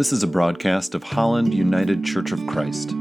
This is a broadcast of Holland United Church of Christ. At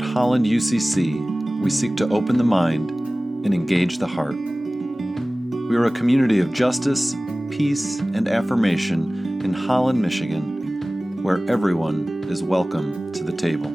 Holland UCC, we seek to open the mind and engage the heart. We are a community of justice, peace, and affirmation in Holland, Michigan, where everyone is welcome to the table.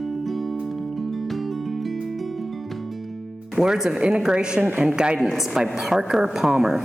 Words of Integration and Guidance by Parker Palmer.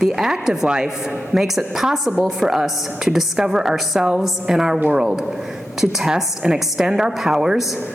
The active life makes it possible for us to discover ourselves and our world, to test and extend our powers,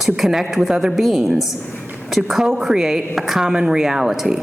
to connect with other beings, to co create a common reality.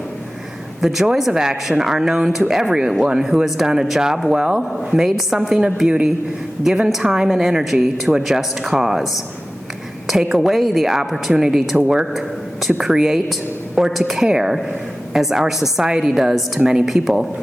The joys of action are known to everyone who has done a job well, made something of beauty, given time and energy to a just cause. Take away the opportunity to work, to create, or to care as our society does to many people,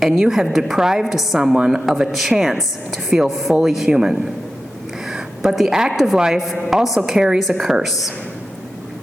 and you have deprived someone of a chance to feel fully human. But the active life also carries a curse.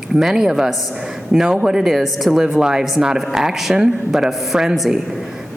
Many of us know what it is to live lives not of action, but of frenzy,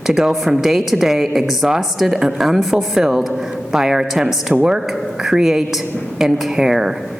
to go from day to day exhausted and unfulfilled by our attempts to work, create, and care.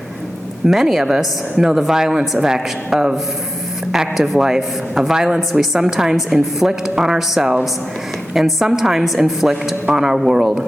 Many of us know the violence of, act- of active life, a violence we sometimes inflict on ourselves and sometimes inflict on our world.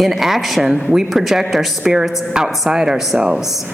In action, we project our spirits outside ourselves.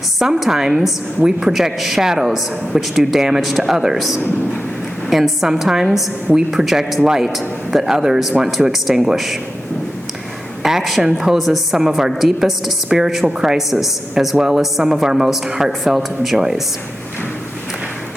Sometimes we project shadows which do damage to others. And sometimes we project light that others want to extinguish. Action poses some of our deepest spiritual crises as well as some of our most heartfelt joys.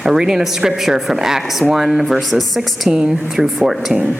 A reading of Scripture from Acts 1, verses 16 through 14.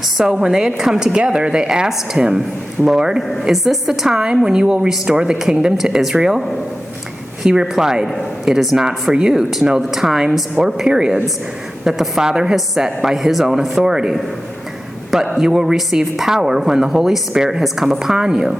So when they had come together, they asked him, Lord, is this the time when you will restore the kingdom to Israel? He replied, It is not for you to know the times or periods that the Father has set by his own authority. But you will receive power when the Holy Spirit has come upon you,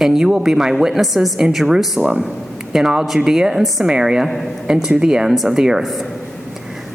and you will be my witnesses in Jerusalem in all Judea and Samaria, and to the ends of the earth.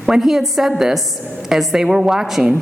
When he had said this, as they were watching,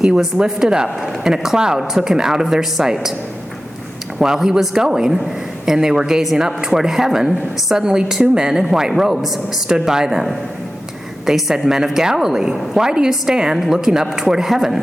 he was lifted up, and a cloud took him out of their sight. While he was going, and they were gazing up toward heaven, suddenly two men in white robes stood by them. They said, Men of Galilee, why do you stand looking up toward heaven?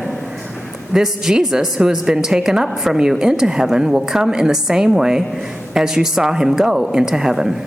This Jesus, who has been taken up from you into heaven, will come in the same way as you saw him go into heaven.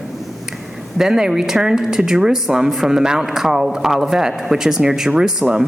Then they returned to Jerusalem from the mount called Olivet, which is near Jerusalem,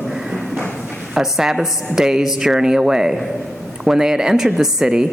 a Sabbath day's journey away. When they had entered the city,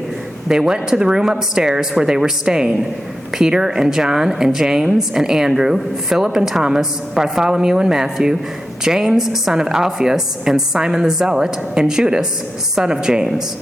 they went to the room upstairs where they were staying Peter and John and James and Andrew, Philip and Thomas, Bartholomew and Matthew, James, son of Alphaeus, and Simon the Zealot, and Judas, son of James.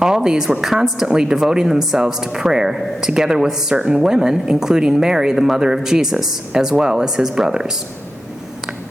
All these were constantly devoting themselves to prayer, together with certain women, including Mary, the mother of Jesus, as well as his brothers.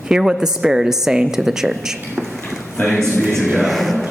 Hear what the Spirit is saying to the church. Thanks be to God.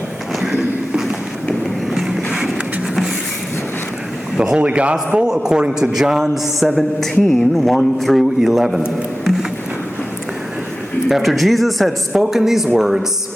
The Holy Gospel according to John 17, 1 through 11. After Jesus had spoken these words,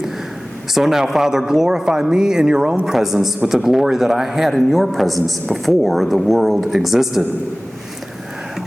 So now, Father, glorify me in your own presence with the glory that I had in your presence before the world existed.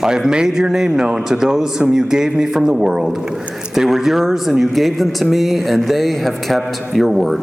I have made your name known to those whom you gave me from the world. They were yours, and you gave them to me, and they have kept your word.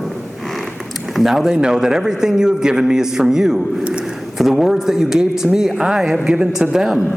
Now they know that everything you have given me is from you. For the words that you gave to me, I have given to them.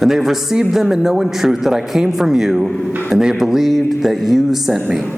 And they have received them and know in truth that I came from you, and they have believed that you sent me.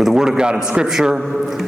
For the Word of God in Scripture,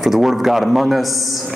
for the Word of God among us,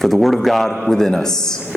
for the Word of God within us.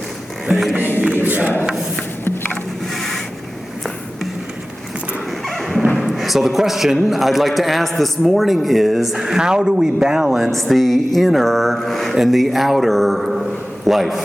So, the question I'd like to ask this morning is how do we balance the inner and the outer life?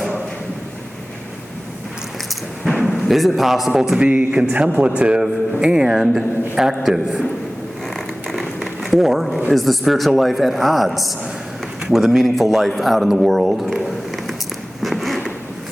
Is it possible to be contemplative and active? Or is the spiritual life at odds with a meaningful life out in the world?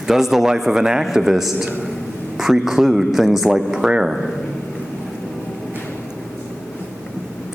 Does the life of an activist preclude things like prayer?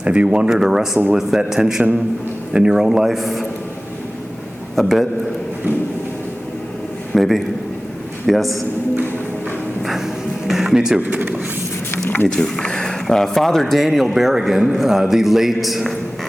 Have you wondered or wrestled with that tension in your own life a bit? Maybe? Yes? Me too. Me too. Uh, Father Daniel Berrigan, uh, the late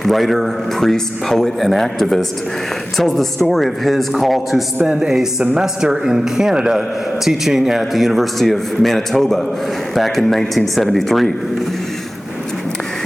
writer, priest, poet, and activist, tells the story of his call to spend a semester in Canada teaching at the University of Manitoba back in 1973.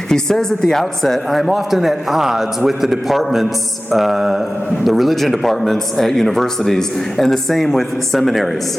He says at the outset, I'm often at odds with the departments, uh, the religion departments at universities, and the same with seminaries.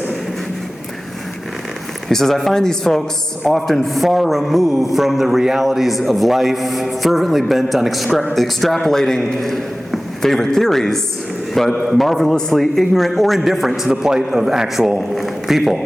He says, I find these folks often far removed from the realities of life, fervently bent on extra- extrapolating favorite theories, but marvelously ignorant or indifferent to the plight of actual people.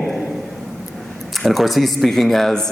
And of course, he's speaking as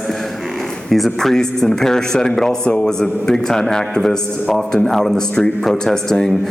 he's a priest in a parish setting, but also was a big time activist, often out on the street protesting,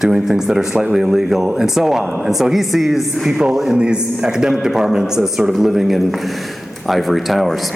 doing things that are slightly illegal, and so on. And so he sees people in these academic departments as sort of living in ivory towers.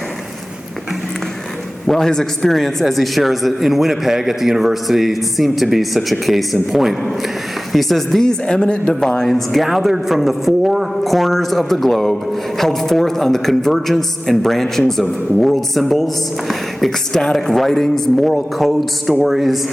Well, his experience as he shares it in Winnipeg at the university seemed to be such a case in point. He says, These eminent divines, gathered from the four corners of the globe, held forth on the convergence and branchings of world symbols, ecstatic writings, moral code stories,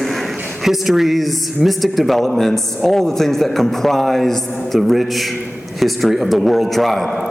histories, mystic developments, all the things that comprise the rich history of the world tribe.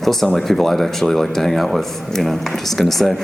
Those sound like people I'd actually like to hang out with, you know, just to say.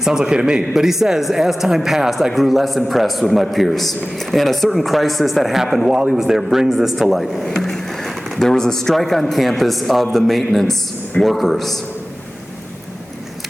Sounds okay to me. But he says, as time passed, I grew less impressed with my peers. And a certain crisis that happened while he was there brings this to light. There was a strike on campus of the maintenance workers.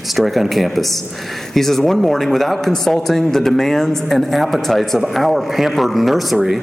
Strike on campus. He says, One morning, without consulting the demands and appetites of our pampered nursery,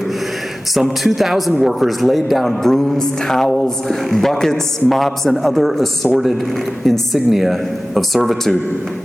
some 2,000 workers laid down brooms, towels, buckets, mops, and other assorted insignia of servitude.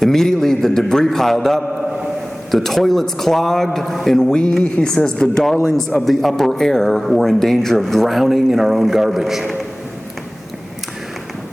Immediately, the debris piled up, the toilets clogged, and we, he says, the darlings of the upper air, were in danger of drowning in our own garbage.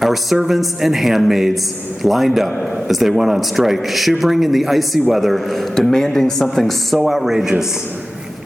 Our servants and handmaids lined up as they went on strike, shivering in the icy weather, demanding something so outrageous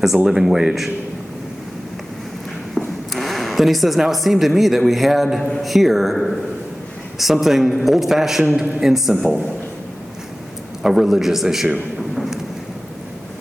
as a living wage. Then he says, Now it seemed to me that we had here something old fashioned and simple a religious issue.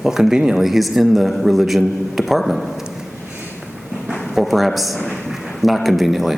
Well, conveniently, he's in the religion department. Or perhaps not conveniently.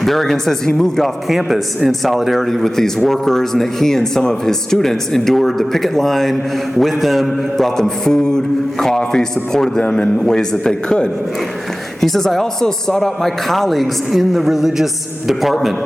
Berrigan says he moved off campus in solidarity with these workers and that he and some of his students endured the picket line with them, brought them food, coffee, supported them in ways that they could. He says, I also sought out my colleagues in the religious department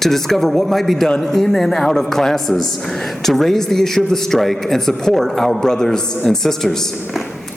to discover what might be done in and out of classes to raise the issue of the strike and support our brothers and sisters,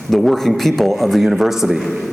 the working people of the university.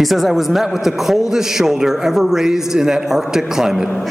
He says, I was met with the coldest shoulder ever raised in that Arctic climate.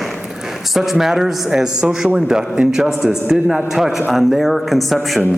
Such matters as social injustice did not touch on their conception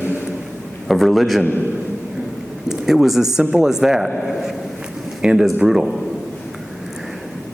of religion. It was as simple as that and as brutal.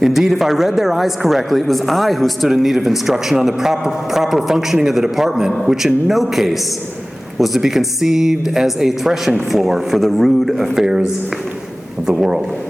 Indeed, if I read their eyes correctly, it was I who stood in need of instruction on the proper, proper functioning of the department, which in no case was to be conceived as a threshing floor for the rude affairs of the world.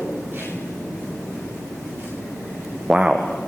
Wow.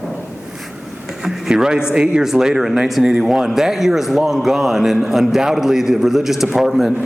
He writes eight years later in 1981 that year is long gone, and undoubtedly the religious department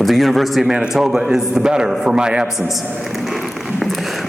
of the University of Manitoba is the better for my absence.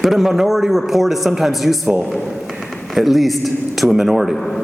But a minority report is sometimes useful, at least to a minority.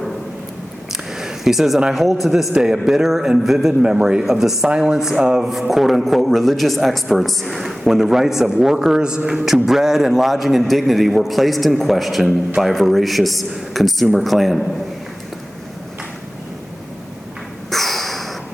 He says, And I hold to this day a bitter and vivid memory of the silence of quote unquote religious experts when the rights of workers to bread and lodging and dignity were placed in question by a voracious consumer clan.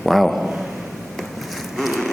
Wow.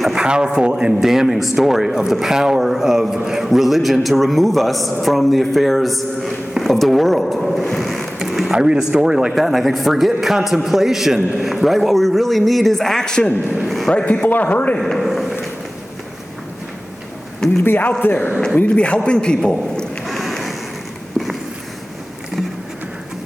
A powerful and damning story of the power of religion to remove us from the affairs of the world. I read a story like that and I think, forget contemplation, right? What we really need is action, right? People are hurting. We need to be out there, we need to be helping people.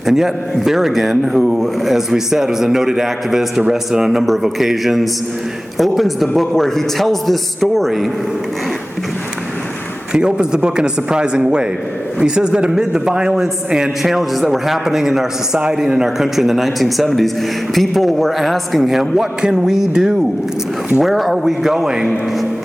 And yet, Berrigan, who, as we said, was a noted activist, arrested on a number of occasions, opens the book where he tells this story. He opens the book in a surprising way. He says that amid the violence and challenges that were happening in our society and in our country in the 1970s, people were asking him, What can we do? Where are we going?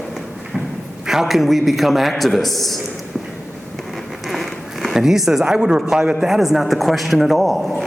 How can we become activists? And he says, I would reply, but that is not the question at all.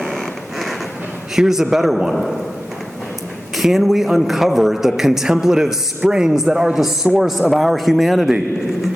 Here's a better one Can we uncover the contemplative springs that are the source of our humanity?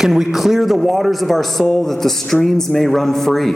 Can we clear the waters of our soul that the streams may run free?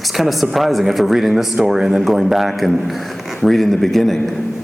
It's kind of surprising after reading this story and then going back and reading the beginning.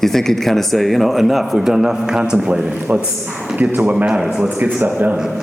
You think he'd kind of say, you know, enough, we've done enough contemplating. Let's get to what matters, let's get stuff done.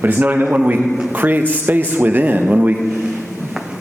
But he's noting that when we create space within, when we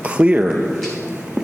clear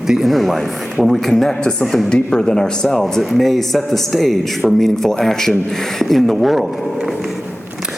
the inner life, when we connect to something deeper than ourselves, it may set the stage for meaningful action in the world.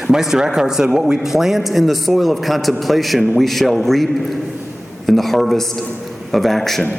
Meister Eckhart said, What we plant in the soil of contemplation, we shall reap in the harvest of action.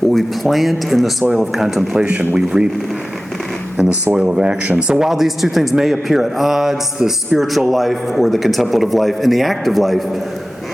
What we plant in the soil of contemplation, we reap in the soil of action. So while these two things may appear at odds, the spiritual life or the contemplative life and the active life,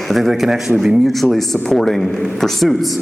I think they can actually be mutually supporting pursuits.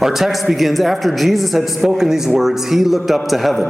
Our text begins after Jesus had spoken these words, he looked up to heaven.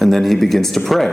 And then he begins to pray.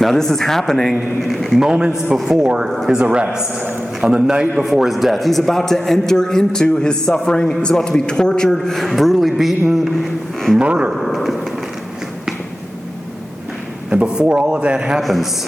Now, this is happening moments before his arrest, on the night before his death. He's about to enter into his suffering. He's about to be tortured, brutally beaten, murdered. And before all of that happens,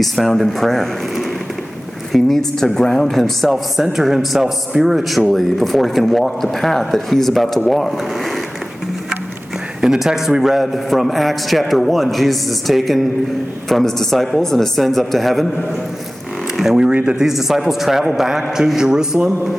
he's found in prayer. He needs to ground himself, center himself spiritually before he can walk the path that he's about to walk. In the text we read from Acts chapter 1, Jesus is taken from his disciples and ascends up to heaven. And we read that these disciples travel back to Jerusalem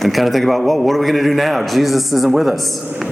and kind of think about, well, what are we going to do now? Jesus isn't with us.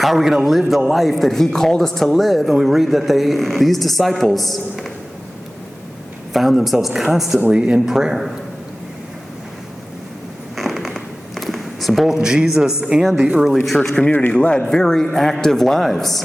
How are we going to live the life that he called us to live? And we read that they, these disciples found themselves constantly in prayer. So both Jesus and the early church community led very active lives.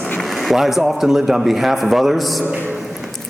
Lives often lived on behalf of others,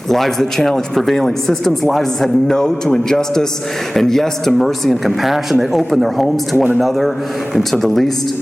lives that challenged prevailing systems, lives that said no to injustice and yes to mercy and compassion. They opened their homes to one another and to the least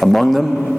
among them.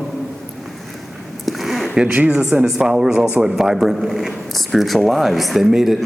Yet Jesus and his followers also had vibrant spiritual lives. They made it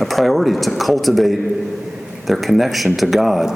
a priority to cultivate their connection to God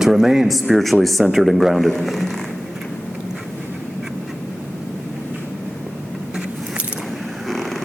to remain spiritually centered and grounded.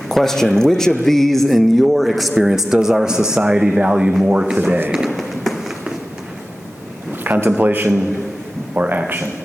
Question Which of these, in your experience, does our society value more today? Contemplation or action?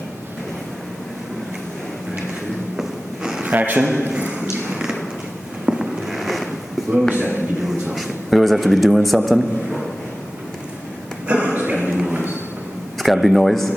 Action? We always have to be doing something. We always have to be doing something. It's got to be noise.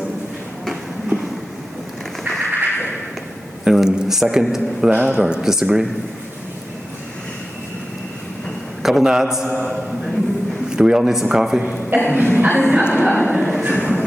Anyone second that or disagree? A couple nods. Do we all need some coffee?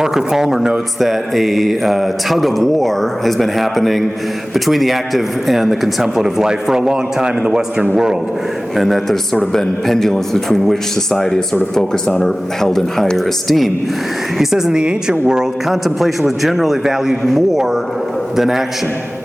Parker Palmer notes that a uh, tug of war has been happening between the active and the contemplative life for a long time in the Western world, and that there's sort of been pendulums between which society is sort of focused on or held in higher esteem. He says in the ancient world, contemplation was generally valued more than action.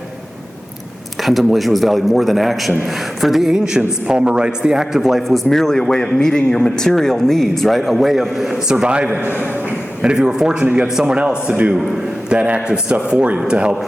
Contemplation was valued more than action. For the ancients, Palmer writes, the active life was merely a way of meeting your material needs, right? A way of surviving. And if you were fortunate, you had someone else to do that active stuff for you to help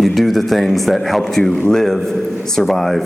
you do the things that helped you live, survive,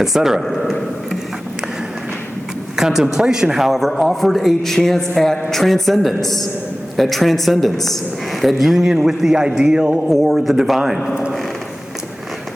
etc. Contemplation, however, offered a chance at transcendence, at transcendence, at union with the ideal or the divine.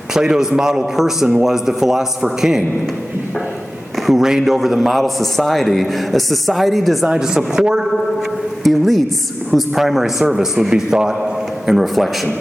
Plato's model person was the philosopher king who reigned over the model society, a society designed to support elites whose primary service would be thought and reflection.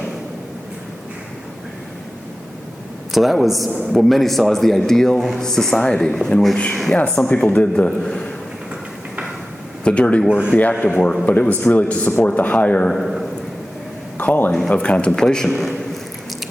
So that was what many saw as the ideal society, in which, yeah, some people did the, the dirty work, the active work, but it was really to support the higher calling of contemplation.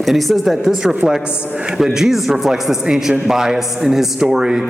And he says that this reflects, that Jesus reflects this ancient bias in his story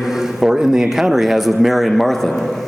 or in the encounter he has with Mary and Martha.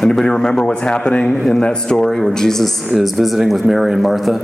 Anybody remember what's happening in that story where Jesus is visiting with Mary and Martha?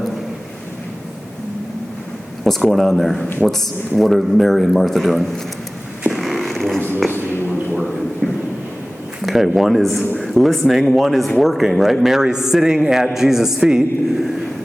What's going on there? What's what are Mary and Martha doing? One's listening, one's working. Okay, one is listening, one is working, right? Mary's sitting at Jesus' feet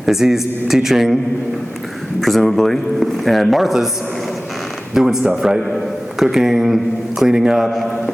as he's teaching presumably. And Martha's doing stuff, right? Cooking, cleaning up,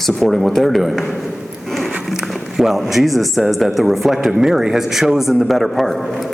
supporting what they're doing. Well, Jesus says that the reflective Mary has chosen the better part.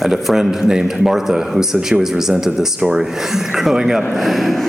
Had a friend named Martha who said she always resented this story growing up.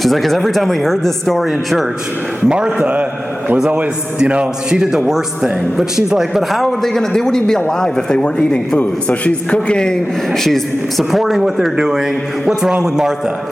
She's like, because every time we heard this story in church, Martha was always, you know, she did the worst thing. But she's like, but how are they going to, they wouldn't even be alive if they weren't eating food. So she's cooking, she's supporting what they're doing. What's wrong with Martha?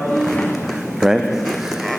Right?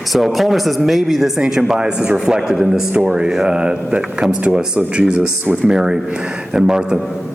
So Palmer says maybe this ancient bias is reflected in this story uh, that comes to us of Jesus with Mary and Martha.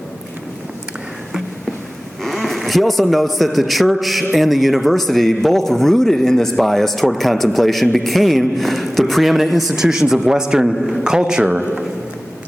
He also notes that the church and the university, both rooted in this bias toward contemplation, became the preeminent institutions of Western culture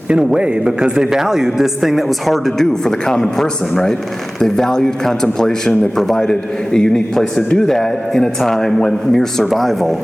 in a way because they valued this thing that was hard to do for the common person, right? They valued contemplation, they provided a unique place to do that in a time when mere survival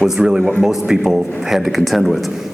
was really what most people had to contend with.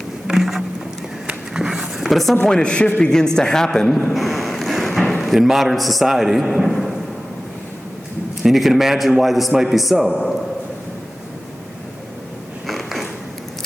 But at some point, a shift begins to happen in modern society and you can imagine why this might be so.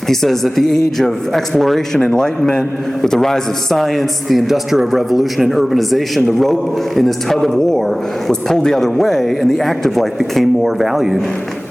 He says, at the age of exploration, enlightenment, with the rise of science, the industrial revolution, and urbanization, the rope in this tug of war was pulled the other way, and the active life became more valued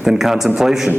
than contemplation.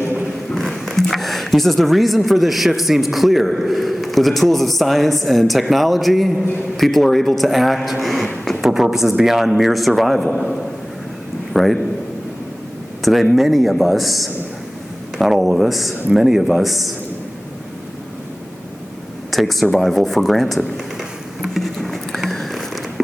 He says, the reason for this shift seems clear. With the tools of science and technology, people are able to act for purposes beyond mere survival. Right? Today, many of us, not all of us, many of us take survival for granted.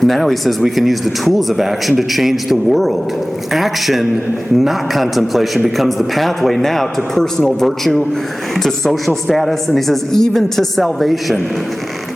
Now he says we can use the tools of action to change the world. Action, not contemplation, becomes the pathway now to personal virtue, to social status, and he says even to salvation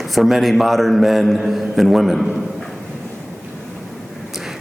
for many modern men and women.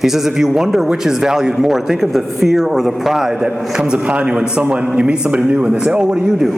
He says, if you wonder which is valued more, think of the fear or the pride that comes upon you when someone you meet somebody new and they say, "Oh, what do you do?"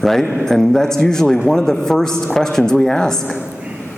Right? And that's usually one of the first questions we ask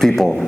people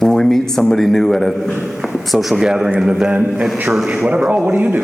when we meet somebody new at a social gathering, at an event, at church, whatever. Oh, what do you do?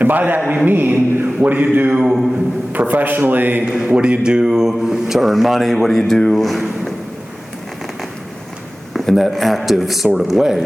And by that we mean, what do you do professionally? What do you do to earn money? What do you do in that active sort of way.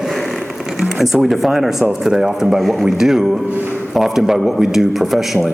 And so we define ourselves today often by what we do, often by what we do professionally.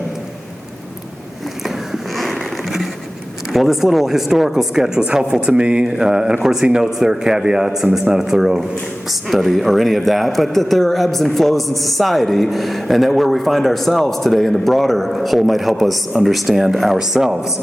Well, this little historical sketch was helpful to me, uh, and of course, he notes there are caveats, and it's not a thorough study or any of that, but that there are ebbs and flows in society, and that where we find ourselves today in the broader whole might help us understand ourselves.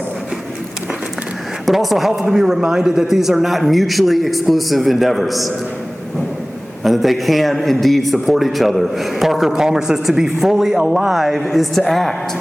But also helpful to be reminded that these are not mutually exclusive endeavors and that they can indeed support each other. Parker Palmer says to be fully alive is to act.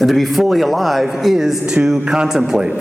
And to be fully alive is to contemplate.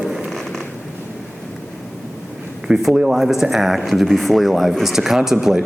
To be fully alive is to act, and to be fully alive is to contemplate.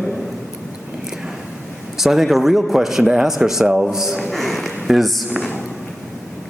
So I think a real question to ask ourselves is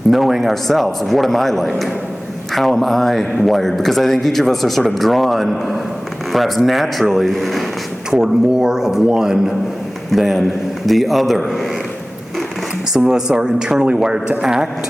knowing ourselves. What am I like? How am I wired? Because I think each of us are sort of drawn, perhaps naturally, toward more of one than the other. Some of us are internally wired to act,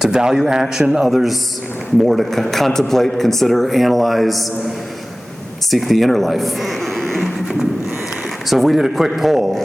to value action, others more to c- contemplate, consider, analyze, seek the inner life. So if we did a quick poll,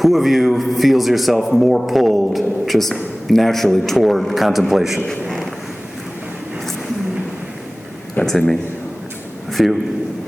who of you feels yourself more pulled just naturally toward contemplation? I'd say me. A few.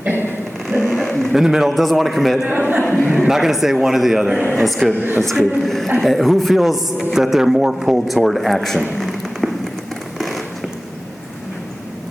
In the middle, doesn't want to commit. Not going to say one or the other. That's good. That's good. Uh, who feels that they're more pulled toward action?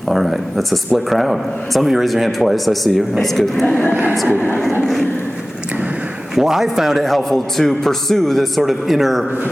All right, that's a split crowd. Some of you raise your hand twice. I see you. That's good. That's good. Well, I found it helpful to pursue this sort of inner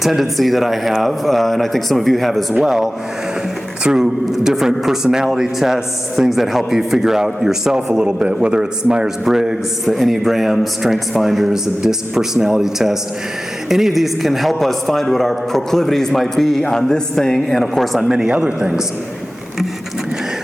tendency that I have, uh, and I think some of you have as well, through different personality tests, things that help you figure out yourself a little bit, whether it's Myers Briggs, the Enneagram, Strengths Finders, the DISC personality test. Any of these can help us find what our proclivities might be on this thing and, of course, on many other things.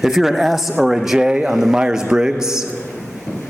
If you're an S or a J on the Myers Briggs,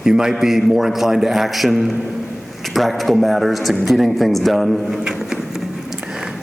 you might be more inclined to action, to practical matters, to getting things done.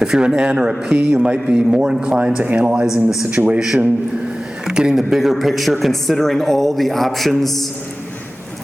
If you're an N or a P, you might be more inclined to analyzing the situation, getting the bigger picture, considering all the options.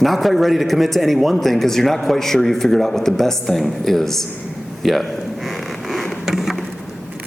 Not quite ready to commit to any one thing because you're not quite sure you figured out what the best thing is yet.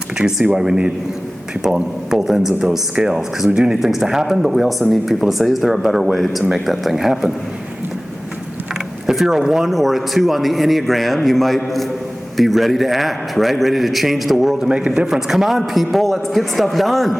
But you can see why we need people on both ends of those scales because we do need things to happen, but we also need people to say, is there a better way to make that thing happen? If you're a one or a two on the Enneagram, you might be ready to act, right? Ready to change the world to make a difference. Come on, people, let's get stuff done.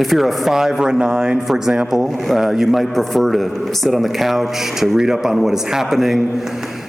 If you're a five or a nine, for example, uh, you might prefer to sit on the couch, to read up on what is happening,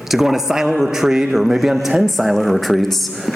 to go on a silent retreat, or maybe on 10 silent retreats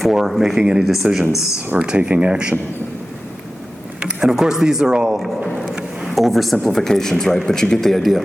for making any decisions or taking action. And of course, these are all oversimplifications, right? But you get the idea.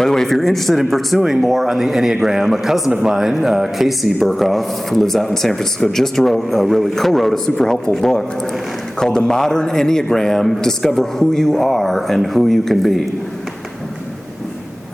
By the way, if you're interested in pursuing more on the Enneagram, a cousin of mine, uh, Kacie Berghoef, who lives out in San Francisco, just wrote, uh, really co-wrote a super helpful book called "The Modern Enneagram: Discover Who You Are and Who You Can Be."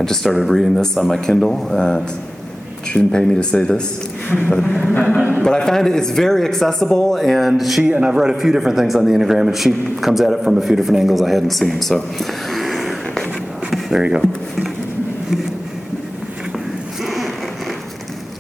I just started reading this on my Kindle. Uh, she didn't pay me to say this, but, but I find it, it's very accessible. And she and I've read a few different things on the Enneagram, and she comes at it from a few different angles I hadn't seen. So there you go.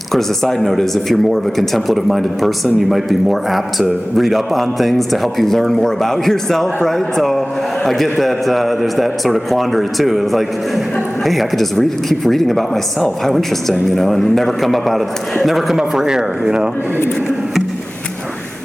Of course, the side note is if you're more of a contemplative minded person, you might be more apt to read up on things to help you learn more about yourself, right? So I get that uh, there's that sort of quandary too. It's like, hey, I could just read, keep reading about myself. How interesting, you know, and never come up out of, never come up for air, you know.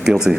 Guilty.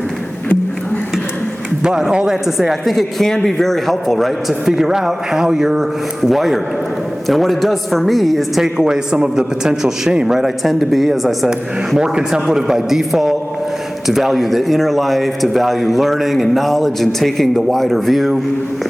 But all that to say, I think it can be very helpful, right, to figure out how you're wired. And what it does for me is take away some of the potential shame, right? I tend to be, as I said, more contemplative by default, to value the inner life, to value learning and knowledge and taking the wider view.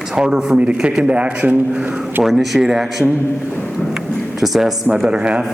It's harder for me to kick into action or initiate action. Just ask my better half.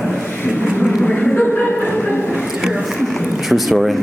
True story.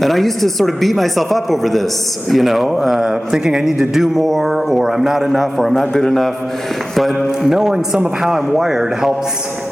And I used to sort of beat myself up over this, you know, uh, thinking I need to do more, or I'm not enough, or I'm not good enough. But knowing some of how I'm wired helps.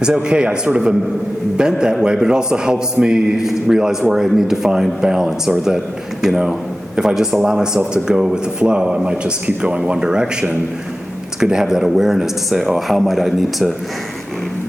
I say, okay, I sort of am bent that way, but it also helps me realize where I need to find balance, or that, you know, if I just allow myself to go with the flow, I might just keep going one direction. It's good to have that awareness to say, oh, how might I need to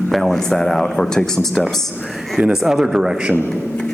balance that out or take some steps in this other direction?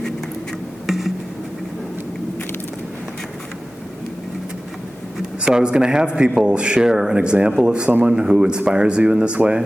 So I was going to have people share an example of someone who inspires you in this way,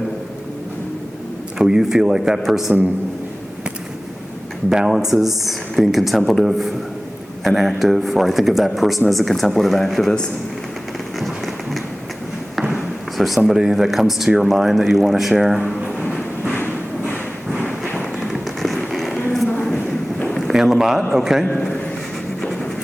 who you feel like that person balances being contemplative and active, or I think of that person as a contemplative activist. Is there somebody that comes to your mind that you want to share? Anne Lamott, okay.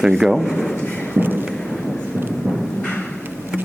There you go.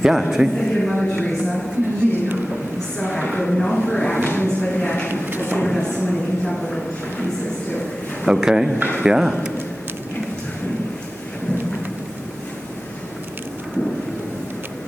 Yeah, Jane. Thinking of Mother Teresa, she was so active, known for actions, but yet has given us so many contemplative pieces too. Okay, yeah.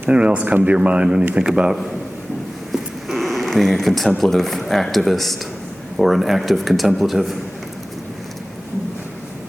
Anyone else come to your mind when you think about being a contemplative activist or an active contemplative?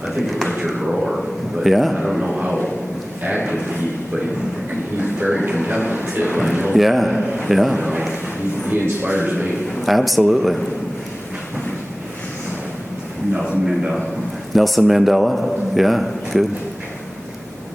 I think of Richard Rohr, but Yeah. I don't know how active he, but he's very contemplative. I know. Yeah, yeah, he- He inspires me. absolutely. Nelson Mandela. Nelson Mandela, yeah, good,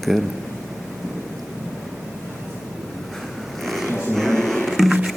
good.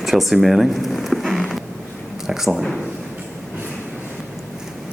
Chelsea Manning, excellent. I th-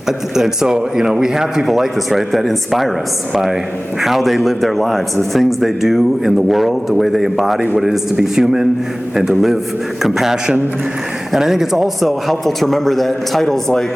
And so, you know, we have people like this, right, that inspire us by how they live their lives, the things they do in the world, the way they embody what it is to be human and to live compassion. And I think it's also helpful to remember that titles like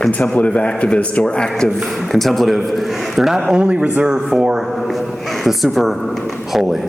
contemplative activist or active contemplative, they're not only reserved for the super holy,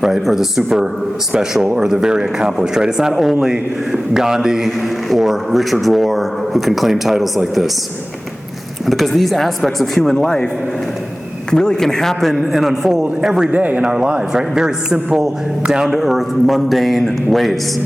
right, or the super special or the very accomplished, right? It's not only Gandhi or Richard Rohr who can claim titles like this. Because these aspects of human life really can happen and unfold every day in our lives, right? Very simple, down to earth, mundane ways.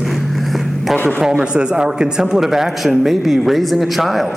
Parker Palmer says our contemplative action may be raising a child.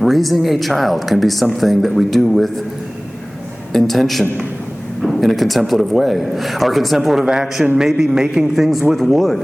Raising a child can be something that we do with intention in a contemplative way. Our contemplative action may be making things with wood.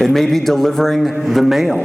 It may be delivering the mail.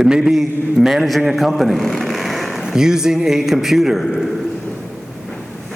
It may be managing a company, using a computer,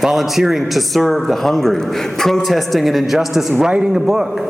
volunteering to serve the hungry, protesting an injustice, writing a book.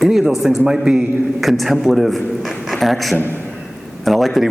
Any of those things might be contemplative action. And I like that he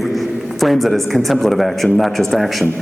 frames it as contemplative action, not just action.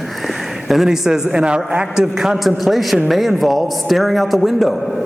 And then he says, and our active contemplation may involve staring out the window.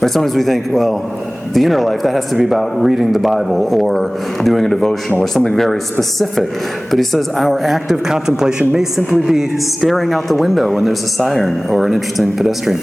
But sometimes we think, well, the inner life, that has to be about reading the Bible or doing a devotional or something very specific. But he says our active contemplation may simply be staring out the window when there's a siren or an interesting pedestrian.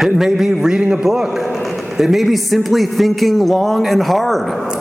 It may be reading a book. It may be simply thinking long and hard.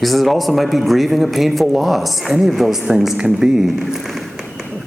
He says it also might be grieving a painful loss. Any of those things can be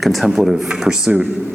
contemplative pursuit.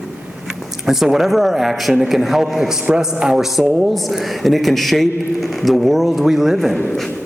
And so, whatever our action, it can help express our souls and it can shape the world we live in.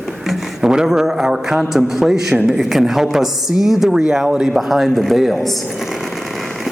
And whatever our contemplation, it can help us see the reality behind the veils.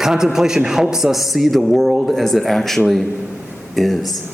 Contemplation helps us see the world as it actually is.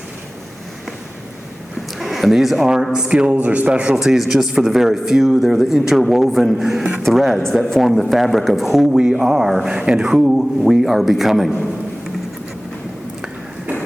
And these aren't skills or specialties just for the very few. They're the interwoven threads that form the fabric of who we are and who we are becoming.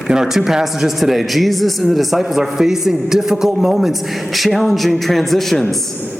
In our two passages today, Jesus and the disciples are facing difficult moments, challenging transitions.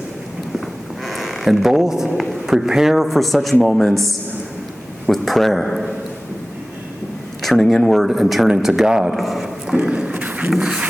And both prepare for such moments with prayer, turning inward and turning to God.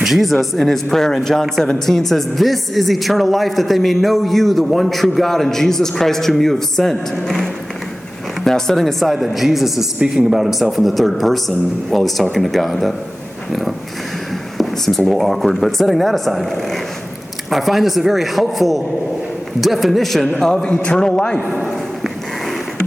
Jesus, in his prayer in John 17, says, This is eternal life, that they may know you, the one true God, and Jesus Christ, whom you have sent. Now, setting aside that Jesus is speaking about himself in the third person while he's talking to God, that, you know, seems a little awkward, but setting that aside, I find this a very helpful definition of eternal life.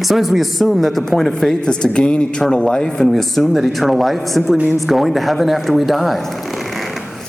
Sometimes we assume that the point of faith is to gain eternal life, and we assume that eternal life simply means going to heaven after we die.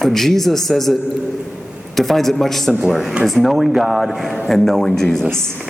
But Jesus says it, defines it much simpler as knowing God and knowing Jesus.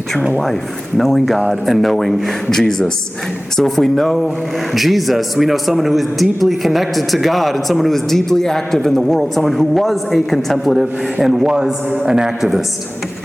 eternal life, knowing God and knowing Jesus. So if we know Jesus, we know someone who is deeply connected to God and someone who is deeply active in the world, someone who was a contemplative and was an activist.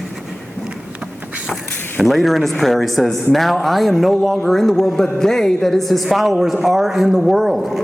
And later in his prayer, he says, Now I am no longer in the world, but they, that is his followers, are in the world.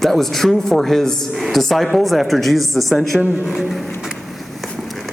That was true for his disciples after Jesus' ascension.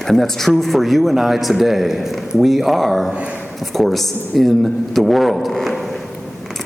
And that's true for you and I today. We are, of course, in the world.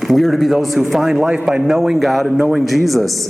We are to be those who find life by knowing God and knowing Jesus.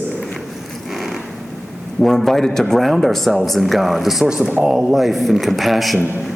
We're invited to ground ourselves in God, the source of all life and compassion.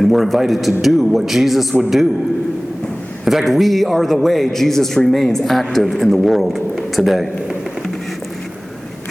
And we're invited to do what Jesus would do. In fact, we are the way Jesus remains active in the world today.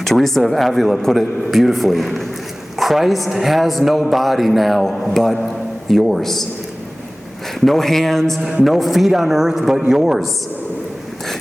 Teresa of Avila put it beautifully Christ has no body now but yours. No hands, no feet on earth but yours.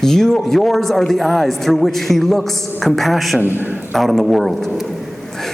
You, yours are the eyes through which he looks compassion out in the world.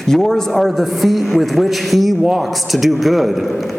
Yours are the feet with which he walks to do good.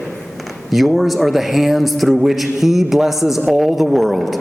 Yours are the hands through which he blesses all the world.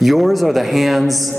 Yours are the hands,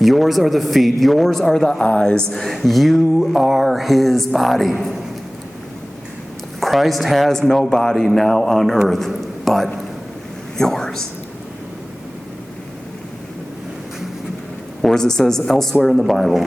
yours are the feet, yours are the eyes. You are his body. Christ has no body now on earth but yours. Or as it says elsewhere in the Bible,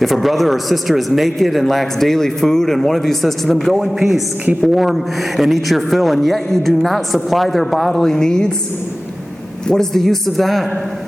if a brother or sister is naked and lacks daily food, and one of you says to them, Go in peace, keep warm, and eat your fill, and yet you do not supply their bodily needs, what is the use of that?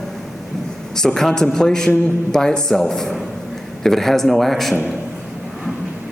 So, contemplation by itself, if it has no action,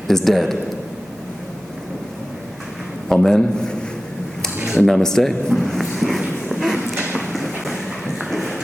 is dead. Amen and namaste.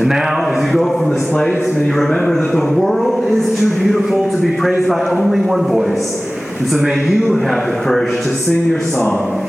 And now, as you go from this place, may you remember that the world is too beautiful to be praised by only one voice. And so may you have the courage to sing your song.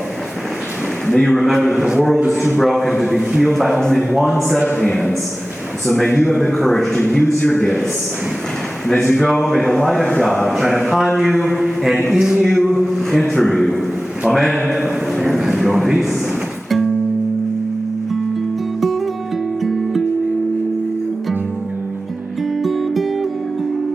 May you remember that the world is too broken to be healed by only one set of hands. So may you have the courage to use your gifts. And as you go, may the light of God shine upon you and in you and through you. Amen. And go in peace.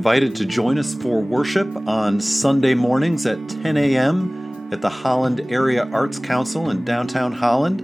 Invited to join us for worship on Sunday mornings at 10 a.m. at the Holland Area Arts Council in downtown Holland.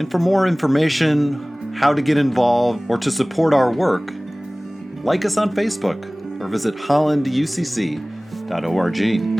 And for more information, how to get involved, or to support our work, like us on Facebook or visit hollanducc.org.